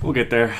We'll get there.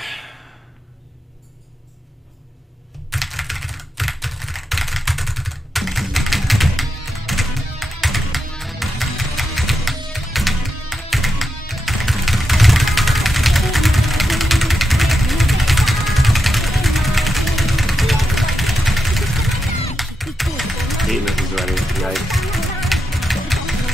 Eight. Yikes.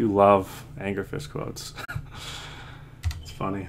You love Angerfist quotes. it's funny.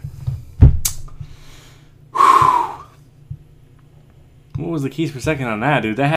What was the keys per second on that, dude? That